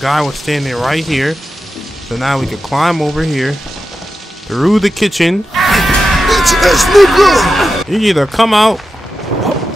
guy was standing right here. So now we can climb over here through the kitchen. Bitch ass nigga! You either come out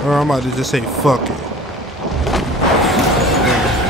or I'm about to just say fuck it.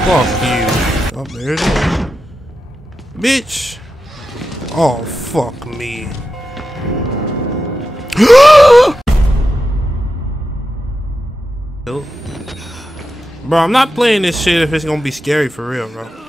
Fuck you. Oh, there it is. Bitch. Oh, fuck me. Bro, I'm not playing this shit if it's gonna be scary for real, bro.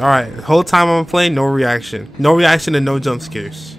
That. Alright, whole time I'm playing, no reaction. No reaction and no jump scares.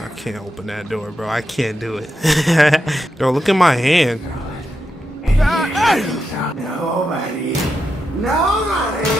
I can't open that door, bro. I can't do it. Bro, look at my hand. Nobody, nobody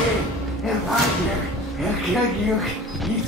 in Wagner will kill you.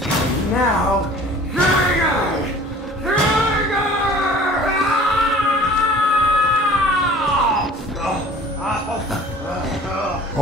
Coming now. Trigger!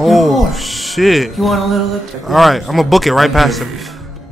Oh, shit. You want a little look? Alright, I'm gonna book it right past him.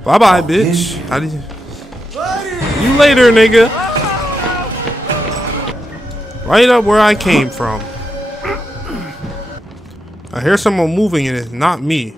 Bye oh, bye, bitch. How did you? You later, nigga. Right up where I came from. I hear someone moving and it's not me.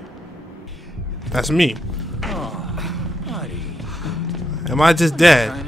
That's me. Am I just dead?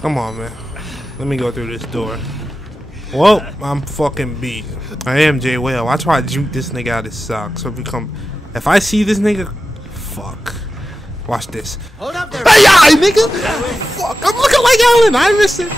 Come on, man. Let me go through this door. Well, I'm fucking beat. I am Jay Whale. I try to juke this nigga out his sock. So if we come, if I see this nigga, fuck. Watch this. Hold up there. Hey, yeah, nigga. Fuck, I'm looking like Allen Iverson.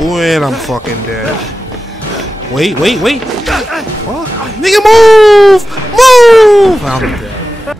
And I'm fucking dead. Wait, wait, wait. Fuck. Nigga, move, move. I'm dead.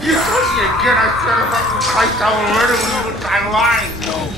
You get a shit of Christ, I will murder you with my line.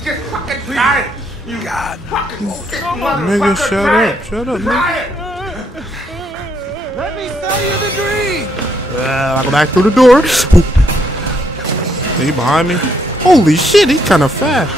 Just fucking try it. You got fucking sick Nigga, shut Try up, it. shut up, nigga. Try it. Let me sell you the dream. Uh, I go back through the door. He behind me? Holy shit, he's kind of fast.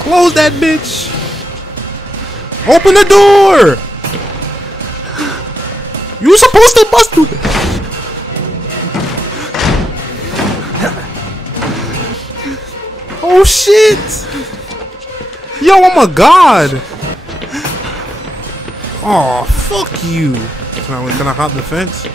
Close that bitch. Open the door. You supposed to bust through Oh shit. Yo, oh I'm a god. Oh, fuck you. Can I, can I hop the fence?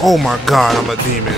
Oh my god, I'm a demon.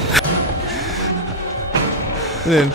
And then,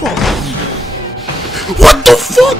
fuck you. What the fuck?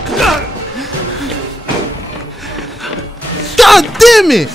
God damn it!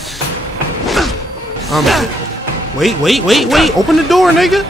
I'm dead. Wait, wait, wait, wait! Open the door, nigga!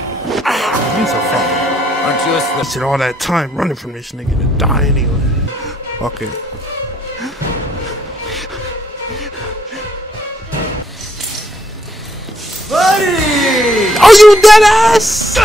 He's a fuck. Aren't you a Wasted all that time running from this nigga to die anyway. Fuck it. buddy? Are you dead ass?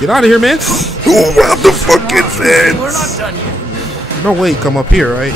Get out of here, man. Who around the fucking fence? We're not done yet. No way, come up here, right?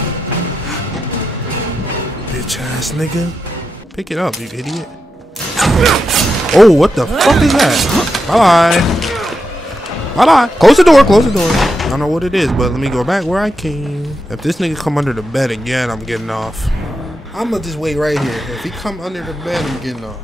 Bitch ass nigga. Pick it up, you idiot. Oh, what the fuck is that? Bye bye. Bye bye. Close the door, close the door. I don't know what it is, but let me go back where I came. If this nigga come under the bed again, I'm getting off. I'ma just wait right here. If he come under the bed, I'm getting off.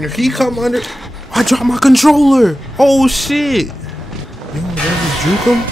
If he come under I dropped my controller. Oh shit. You just juke him?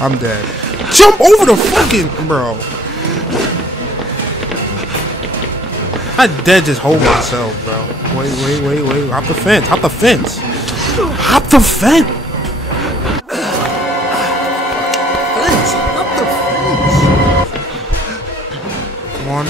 I'm dead. Jump over the fucking bro. I dead just hold myself, bro. Wait, wait, wait, wait. Hop the fence. Hop the fence. Hop the fence. Fence. Hop the fence. Come on.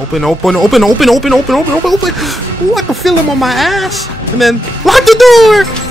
Open, open, open, open, open, open, open, open, open. Ooh, I can feel him on my ass. And then lock the door.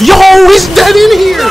Yo, he's dead in here.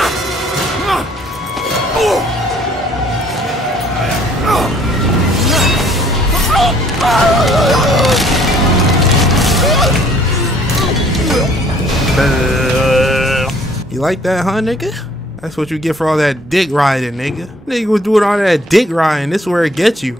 You like that, huh, nigga? That's what you get for all that dick riding, nigga. Nigga was doing all that dick riding. This is where it gets you.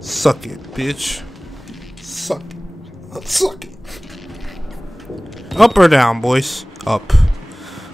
Suck it, bitch. Suck it. Suck it. Up or down, boys? Up.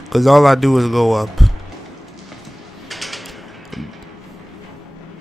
Because all I do is go up.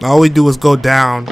All we do is go down.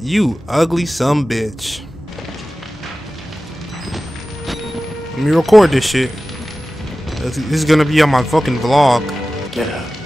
You ugly some bitch. Let me record this shit. This is gonna be on my fucking vlog. Get up.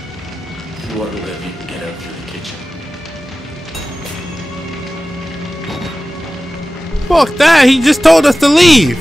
Fuck that, he just told us to leave.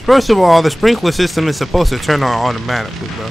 First of all, the sprinkler system is supposed to turn on automatically, bro.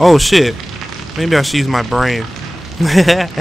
Oh shit. Maybe I should use my brain.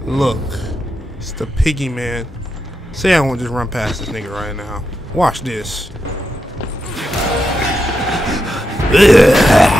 Look. It's the piggy man. Say I won't just run past this nigga right now. Watch this.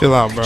Chill out, bro.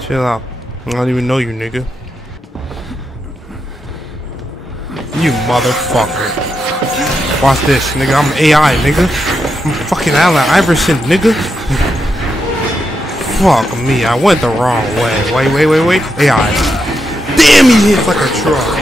Chill out. I don't even know you, nigga. You motherfucker. Watch this, nigga. I'm AI, nigga. I'm fucking Allen Iverson, nigga. Fuck me. I went the wrong way. Wait, wait, wait, wait. AI. Damn, he hits like a truck.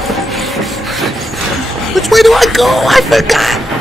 Which way do I go? I forgot.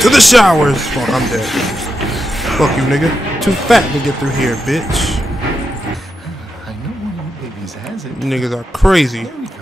To the showers. Fuck, I'm dead. Fuck you, nigga. Too fat to get through here, bitch. I know one of you babies has it. You niggas are crazy. There we go.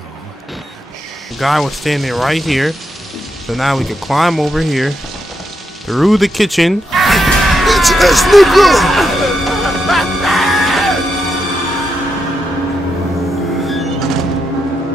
The guy was standing right here. So now we can climb over here. Through the kitchen. Bitch ass nigga!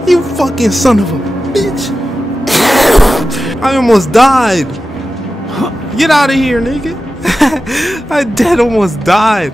You fucking son of a bitch. I almost died. Get out of here, nigga. I dead almost died.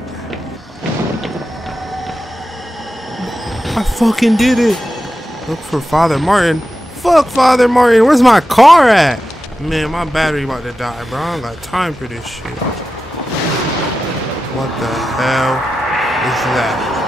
I fucking did it. Look for Father Martin. Fuck Father Martin. Where's my car at? Man, my battery about to die, bro. I don't got time for this shit. What the hell is that?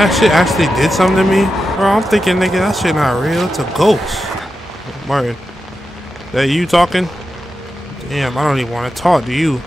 That shit actually did something to me? Bro, I'm thinking, nigga, that shit not real. It's a ghost. Martin, that you talking? Damn, I don't even want to talk to you.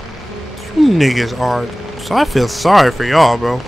You niggas are... So I feel sorry for y'all, bro.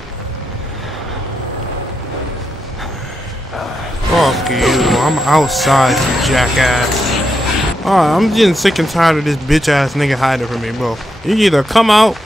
Fuck you. I'm outside, you jackass. Alright, I'm getting sick and tired of this bitch ass nigga hiding from me, bro. You either come out,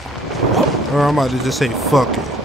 or I'm about to just say fuck it.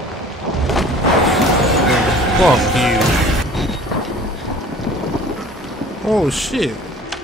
Fuck you. Oh shit.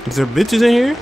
Is there bitches in here?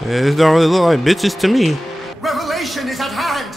Yeah, this don't really look like bitches to me. Revelation is at hand.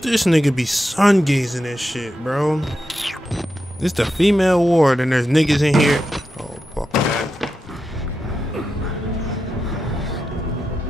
This nigga be sun gazing and shit, bro. This the female ward and there's niggas in here. Oh, fuck that.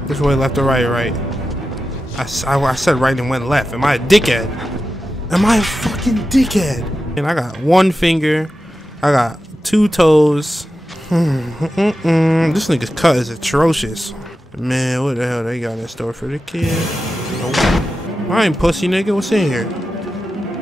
Which way, left or right, right? I I said right and went left. Am I a dickhead? Am I a fucking dickhead? And I got one finger. I got two toes. Mm-mm. This nigga's cut is atrocious. Man, what the hell they got in store for the kid? Nope. I ain't pussy nigga. What's in here?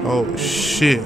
Oh shit.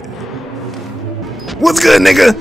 What's good, nigga?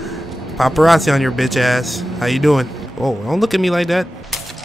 Paparazzi on your bitch ass. How you doing? Oh, don't look at me like that.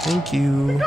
Thank you.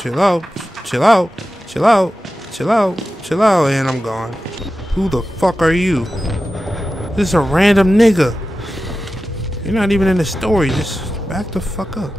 Chill out. Chill out. Chill out. Chill out. Chill out. And I'm gone. Who the fuck are you? This is a random nigga. You're not even in the story. Just back the fuck up.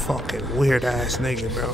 Fucking weird ass nigga, bro.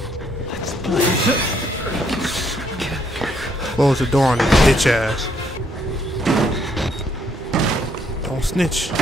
Close the door on his bitch ass. Don't snitch.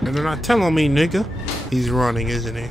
And they're not telling me, nigga. He's running, isn't he?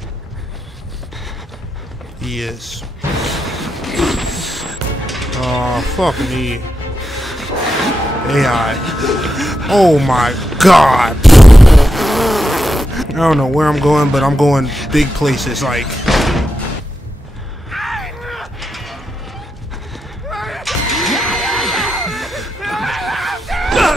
He is. Oh, fuck me. AI. Oh my god. I don't know where I'm going, but I'm going big places like.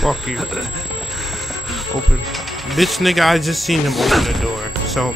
Fuck you. Open. Bitch nigga, I just seen him open the door. So.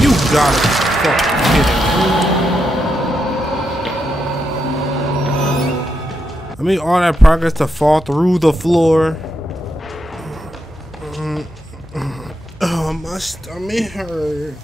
You gotta fuck kidding. I mean, all that progress to fall through the floor. Oh, my stomach hurt.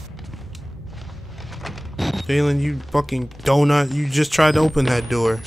Jalen, you fucking donut. You just tried to open that door.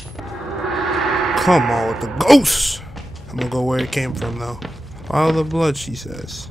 Come on with the ghosts. I'm gonna go where it came from, though. All the blood, she says.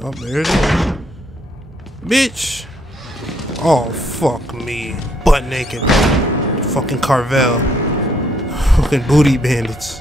Oh, there it is. Bitch. Oh, fuck me. Butt naked. Fucking Carvel. Fucking booty bandits.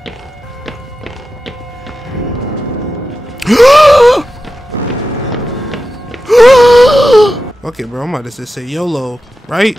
okay, bro, I'm about to just say YOLO, right?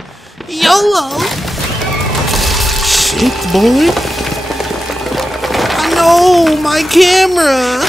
YOLO! Shit, boy. My camera!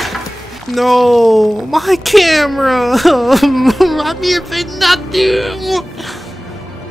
No, my camera! I'm here for nothing!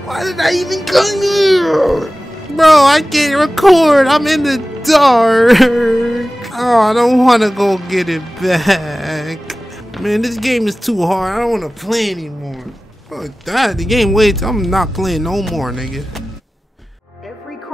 Why did I even come here? Bro, I can't record. I'm in the dark. Oh, I don't want to go get it back. Man, this game is too hard. I don't want to play anymore. Fuck that. The game waits. I'm not playing no more, nigga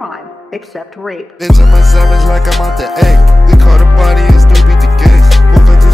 crime except rape. Into my savage like I'm out the egg. We caught a body and still beat the case. Moving to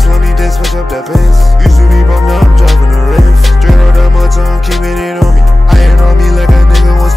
switch up that pace. Used to be bummed, now I'm driving a race. Straight out of my tongue, keeping it on me. Iron on me like a nigga was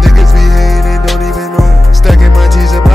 Niggas be hating, don't even know. Stacking my up.